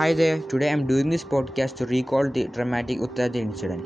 Hi there, today I'm doing this podcast to recall the dramatic Uttaranchal incident.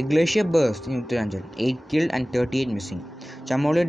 A glacier burst in Uttaranchal, 8 killed and 38 missing. Chamoli,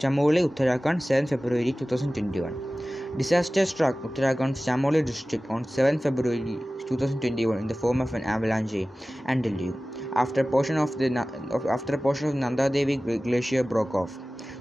Chamoli Uttarakhand, 7 February 2021. Disaster struck Uttarakhand's Chamoli district on 7 February 2021 in the form of an avalanche and deluge. After a portion of the after a portion of Nanda Devi glacier broke off.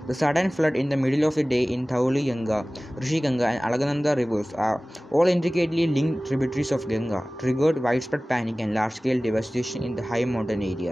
The sudden flood in the middle of the day in Dhauli Ganga, Rishi Ganga, and Alaknanda rivers are all intricately linked tributaries of Ganga, triggered widespread panic and large scale devastation in the high mountain areas.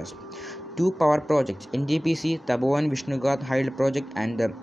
Two power projects, NTPC Tapovan Vishnugad Hydel project and the,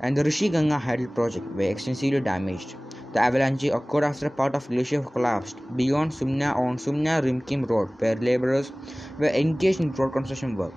and the Rishi Ganga Hydel project, were extensively damaged. The avalanche occurred after part of glacier collapsed beyond Sumna on Sumna Rimkim Road, where laborers were engaged in road construction work.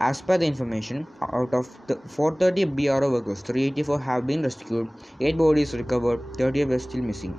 As per the information, out of the 430 BRO workers, 384 have been rescued, 8 bodies recovered, 30 were still missing.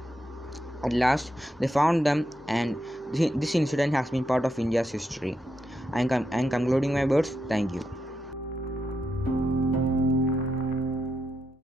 At last, they found them, and this incident has been part of India's history. I am, I am concluding my words. Thank you.